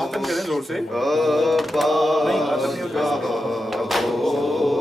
मातम करें ज़ोर से नहीं खत्म नहीं हो अब्बास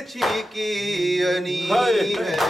बरछी की अनी है।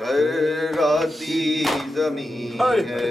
थर्राती ज़मीन है।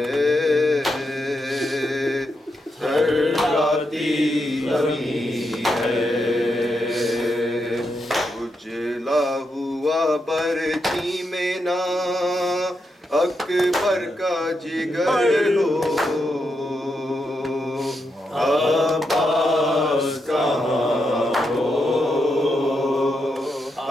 थर्राती ज़मीन है। उजला हुआ बरछी में ना अकबर का जिगर हो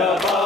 Shabbat.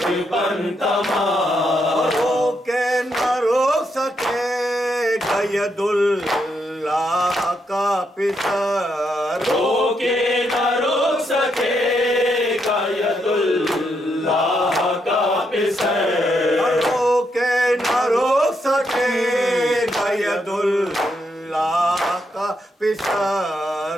Di 达嘛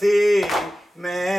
से मैं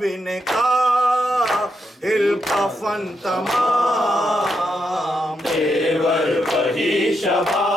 बिन का हिल कफन तमाम। देवर वही शबा।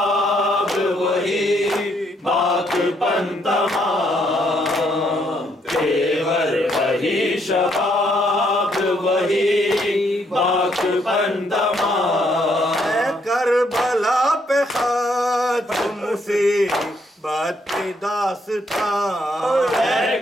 दास्ता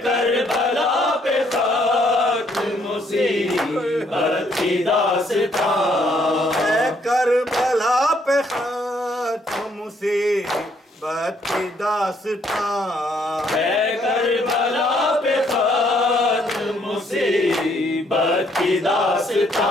कर भला पे साथ मुसीबत की दास्ता कर भला पे हाथ मुसीबत की दास्ता कर भला पे साथ मुसीबत की दास्ता।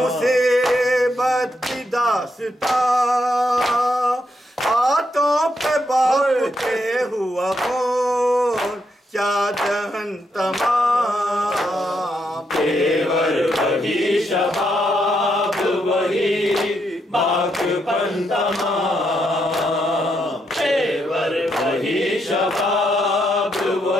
मुसीबत की दास्ता। erro, avô!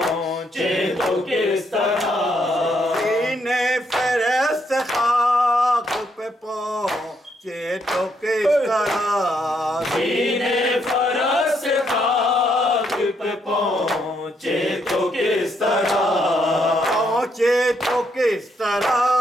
पहुँचे तो किस तरह? सीने फरस खाक पे पहुँचे तो, तो किस तरह? सीने फरस खाक पे पहुँचे तो किस तरह? पहुँचे तो किस तरह?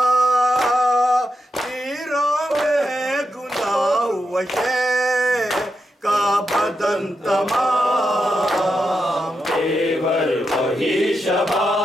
Bye.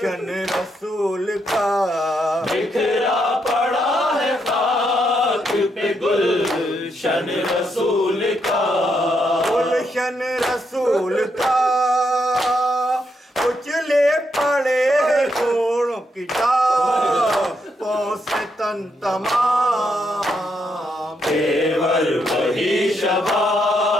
शन रसूल का। बिखरा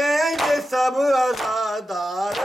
जाएँगे सब आजादार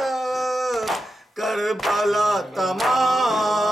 कर बला तमाम।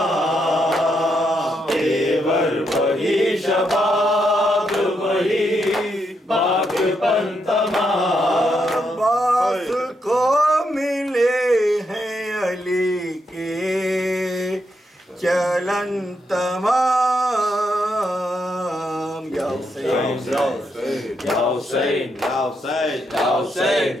要谁？要谁？要谁？要谁？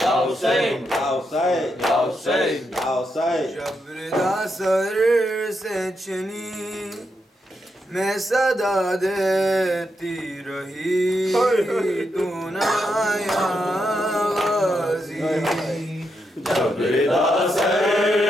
要谁？要谁？要谁？要谁？Şöhreda sarı seçeni Mesada detti rahi Dunaya gazi Şöhreda sarı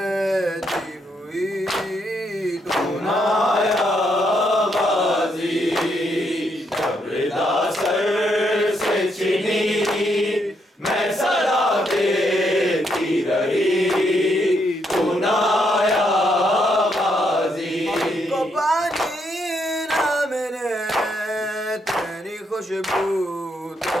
खुशबू तो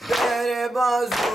तेरे बाजू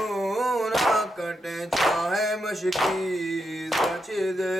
ना कटे चाहे मशकी सच दे।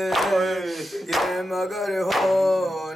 ये मगर हो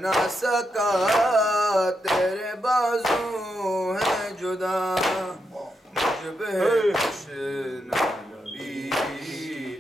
ना सका तेरे बाजू है जुदा। मुझ पे ना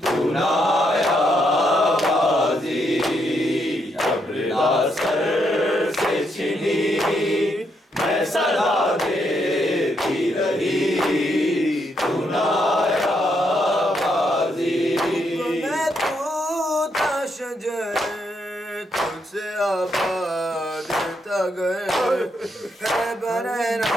तू ना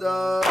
da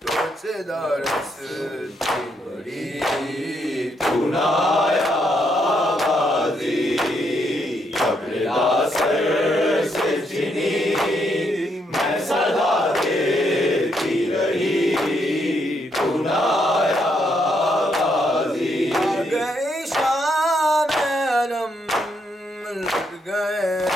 Dulce darası dinleri tunay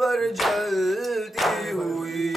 पर जलती हुई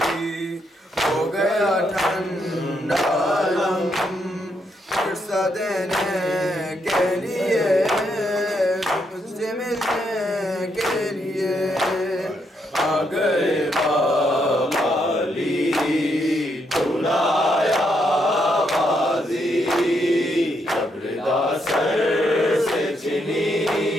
हो गया ठंडा फुर्सत देने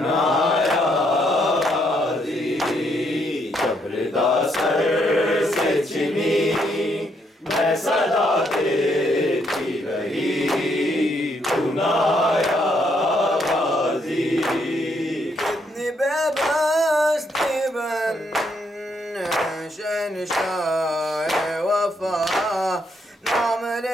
now.